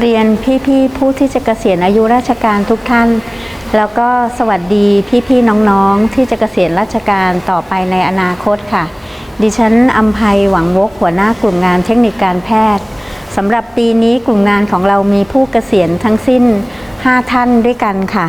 เรียนพี่ๆผู้ที่จะเกษียณอายุราชการทุกท่าน แล้วก็สวัสดีพี่ๆน้องๆที่จะเกษียณราชการต่อไปในอนาคตค่ะ ดิฉันอัมภัยหวังวกหัวหน้ากลุ่มงานเทคนิคการแพทย์สำหรับปีนี้กลุ่มงานของเรามีผู้เกษียณทั้งสิ้น 5 ท่านด้วยกันค่ะ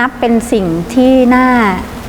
นับเป็นสิ่งที่น่า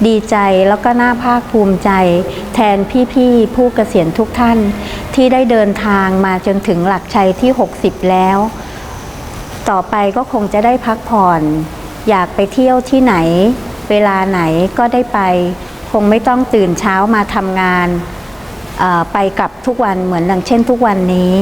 ดีใจแล้วก็น่าภาคภูมิใจ แทนพี่ๆผู้เกษียณทุกท่าน ที่ได้เดินทางมาจนถึงหลักชัยที่ 60 แล้ว ต่อไปก็คงจะได้พักผ่อน อยากไปเที่ยวที่ไหน เวลาไหนก็ได้ไป คงไม่ต้องตื่นเช้ามาทำงาน ไปกลับทุกวันเหมือนดังเช่นทุกวันนี้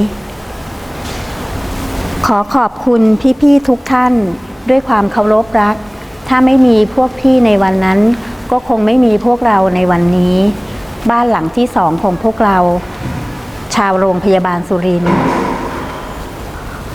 ขอขอบคุณพี่ๆทุกท่านด้วยความเคารพรัก ถ้าไม่มีพวกพี่ในวันนั้น ก็คงไม่มีพวกเราในวันนี้ บ้านหลังที่สองของพวกเรา ชาวโรงพยาบาลสุรินทร์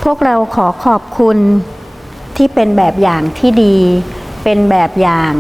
พวกเราขอขอบคุณที่เป็นแบบอย่างที่ดี เป็นแบบอย่าง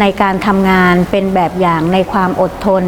ในการทำงาน เป็นแบบอย่างในความอดทน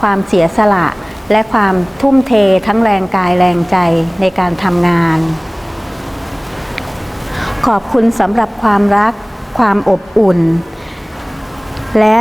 ความเสียสละ และความทุ่มเททั้งแรงกายแรงใจในการทำงาน ขอบคุณสำหรับความรัก ความอบอุ่น และ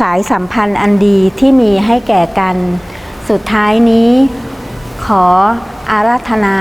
สายสัมพันธ์อันดีที่มีให้แก่กัน สุดท้ายนี้ขอ อาราธนา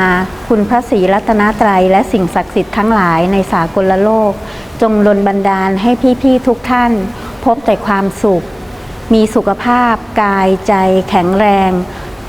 คุณพระศรีรัตนตรัย และสิ่งศักดิ์สิทธิ์ทั้งหลายในสากลโลก จงดลบันดาลให้พี่ๆทุกท่าน พบแต่ความสุข มีสุขภาพกายใจแข็งแรง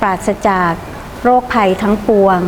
ปราศจากโรคภัยทั้งปวง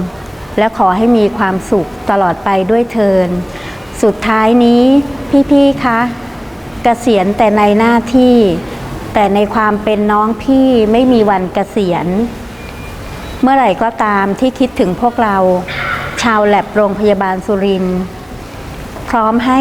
และขอให้มีความสุขตลอดไปด้วยเทิน สุดท้ายนี้พี่ๆคะเกษียณแต่ในหน้าที่ แต่ในความเป็นน้องพี่ไม่มีวันเกษียณ เมื่อไหร่ก็ตามที่คิดถึงพวกเรา ชาวแลบโรงพยาบาลสุรินทร์พร้อมให้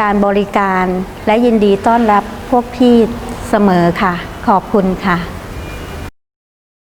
การบริการและยินดีต้อนรับพวกพี่เสมอค่ะ ขอบคุณค่ะ